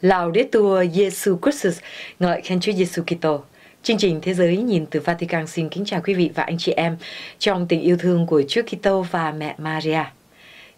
Laudetur Jesu Christus, ngợi khen Chúa Giêsu Kitô. Chương trình Thế giới nhìn từ Vatican xin kính chào quý vị và anh chị em trong tình yêu thương của Chúa Kitô và mẹ Maria.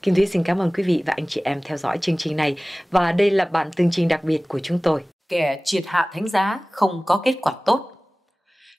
Kim Thúy xin cảm ơn quý vị và anh chị em theo dõi chương trình này và đây là bản tường trình đặc biệt của chúng tôi. Kẻ triệt hạ thánh giá không có kết quả tốt.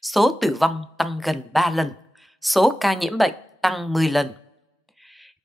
Số tử vong tăng gần 3 lần, số ca nhiễm bệnh tăng 10 lần.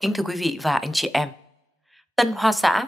Kính thưa quý vị và anh chị em, Tân Hoa Xã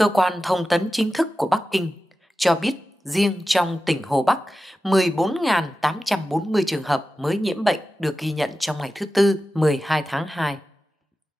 Cơ quan thông tấn chính thức của Bắc Kinh cho biết riêng trong tỉnh Hồ Bắc, 14.840 trường hợp mới nhiễm bệnh được ghi nhận trong ngày thứ Tư 12 tháng 2.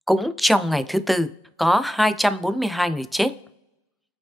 Cũng trong ngày thứ Tư, có 242 người chết.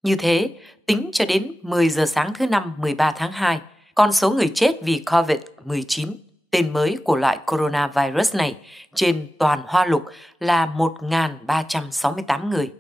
Như thế, tính cho đến 10 giờ sáng thứ Năm 13 tháng 2, con số người chết vì COVID-19, tên mới của loại coronavirus này, trên toàn Hoa Lục là 1.368 người.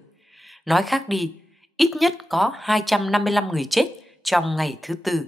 Nói khác đi, ít nhất có 255 người chết trong ngày thứ tư.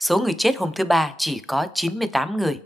Số người chết hôm thứ ba chỉ có 98 người.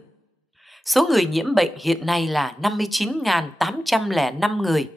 Số người nhiễm bệnh hiện nay là 59.805 người.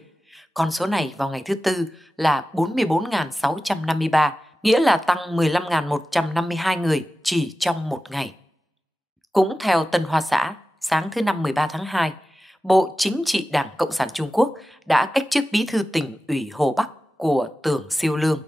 Con số này vào ngày thứ tư là 44.653, nghĩa là tăng 15.152 người chỉ trong một ngày. Cũng theo Tân Hoa Xã, sáng thứ năm 13 tháng 2, Bộ Chính trị Đảng Cộng sản Trung Quốc đã cách chức bí thư tỉnh ủy Hồ Bắc của Tưởng Siêu Lương.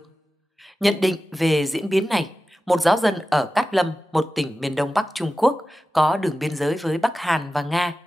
Nhận định về diễn biến này, một giáo dân ở Cát Lâm, một tỉnh miền đông bắc Trung Quốc, có đường biên giới với Bắc Hàn và Nga.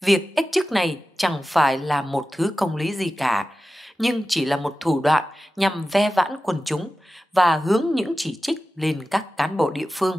Việc cách chức này chẳng phải là một thứ công lý gì cả, nhưng chỉ là một thủ đoạn nhằm ve vãn quần chúng và hướng những chỉ trích lên các cán bộ địa phương.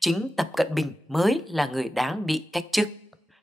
Chính Tập Cận Bình mới là người đáng bị cách chức.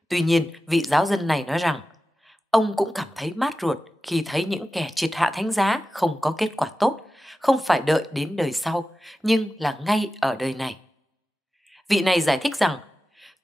Tuy nhiên, vị giáo dân này nói rằng, ông cũng cảm thấy mát ruột khi thấy những kẻ triệt hạ thánh giá không có kết quả tốt, không phải đợi đến đời sau, nhưng là ngay ở đời này. Vị này giải thích rằng,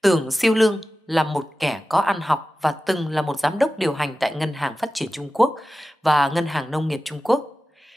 tưởng siêu lương là một kẻ có ăn học và từng là một giám đốc điều hành tại Ngân hàng Phát triển Trung Quốc và Ngân hàng Nông nghiệp Trung Quốc.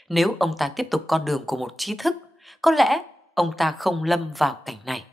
Nếu ông ta tiếp tục con đường của một trí thức, có lẽ ông ta không lâm vào cảnh này.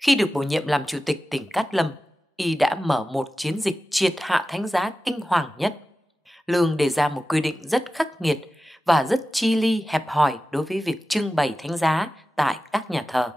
Khi được bổ nhiệm làm chủ tịch tỉnh Cát Lâm, y đã mở một chiến dịch triệt hạ thánh giá kinh hoàng nhất. Lương đề ra một quy định rất khắc nghiệt và rất chi ly hẹp hòi đối với việc trưng bày thánh giá tại các nhà thờ.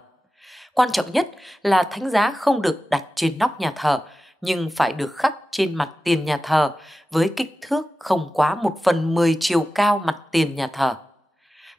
Quan trọng nhất là thánh giá không được đặt trên nóc nhà thờ, nhưng phải được khắc trên mặt tiền nhà thờ với kích thước không quá một phần mười chiều cao mặt tiền nhà thờ.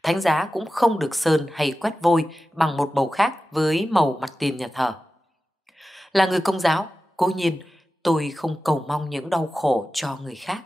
Thánh giá cũng không được sơn hay quét vôi bằng một màu khác với màu mặt tiền nhà thờ. Là người công giáo, cố nhiên tôi không cầu mong những đau khổ cho người khác.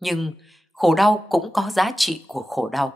Nhưng khổ đau cũng có giá trị của khổ đau.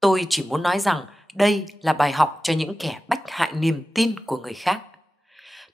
Tôi chỉ muốn nói rằng đây là bài học cho những kẻ bách hại niềm tin của người khác.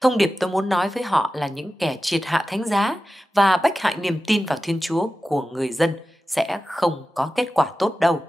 Thông điệp tôi muốn nói với họ là những kẻ triệt hạ thánh giá và bách hại niềm tin vào thiên chúa của người dân sẽ không có kết quả tốt đâu.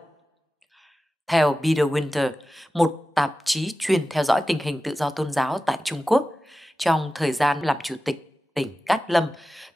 Theo Peter Winter, một tạp chí chuyên theo dõi tình hình tự do tôn giáo tại Trung Quốc, trong thời gian làm chủ tịch tỉnh Cát Lâm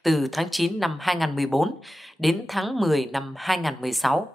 từ tháng 9 năm 2014 đến tháng 10 năm 2016.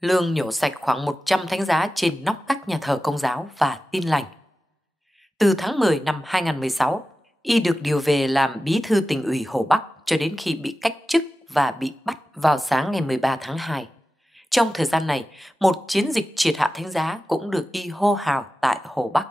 Lương nhổ sạch khoảng 100 thánh giá trên nóc các nhà thờ công giáo và tin lành. Từ tháng 10 năm 2016, y được điều về làm bí thư tỉnh ủy Hồ Bắc cho đến khi bị cách chức và bị bắt vào sáng ngày 13 tháng 2. Trong thời gian này, một chiến dịch triệt hạ thánh giá cũng được y hô hào tại Hồ Bắc.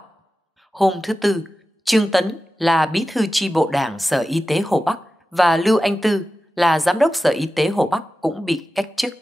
Hôm thứ Tư, Trương Tấn là bí thư tri bộ đảng Sở Y tế Hồ Bắc và Lưu Anh Tư là giám đốc Sở Y tế Hồ Bắc cũng bị cách chức.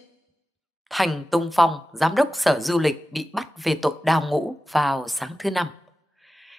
Thành Tung Phong, giám đốc Sở Du lịch bị bắt về tội đào ngũ vào sáng thứ năm.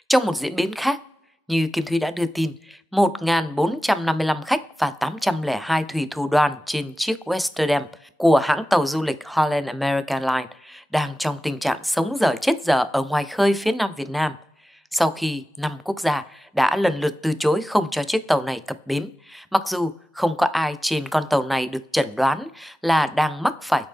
Trong một diễn biến khác, như Kim Thúy đã đưa tin, 1.455 khách và 802 thủy thủ đoàn trên chiếc Westerdam của hãng tàu du lịch Holland America Line đang trong tình trạng sống dở chết dở ở ngoài khơi phía nam Việt Nam – sau khi năm quốc gia đã lần lượt từ chối không cho chiếc tàu này cập bến, mặc dù không có ai trên con tàu này được chẩn đoán là đang mắc phải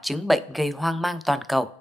chứng bệnh gây hoang mang toàn cầu.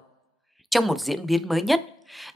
Trong một diễn biến mới nhất,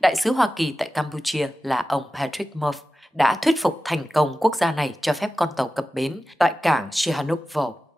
đại sứ Hoa Kỳ tại Campuchia là ông Patrick Murphy đã thuyết phục thành công quốc gia này cho phép con tàu cập bến tại cảng Sihanoukville.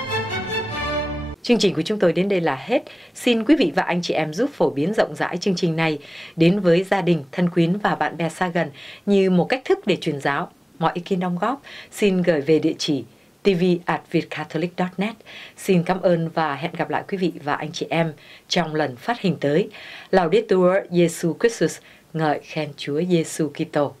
Chương trình của chúng tôi đến đây là hết. Xin quý vị và anh chị em giúp phổ biến rộng rãi chương trình này đến với gia đình, thân quyến và bạn bè xa gần như một cách thức để truyền giáo. Mọi ý kiến đóng góp xin gửi về địa chỉ tv.vietcatholic.net Xin cảm ơn và hẹn gặp lại quý vị và anh chị em trong lần phát hình tới. Laudetur Jesu Christus, ngợi khen Chúa Giêsu Kitô.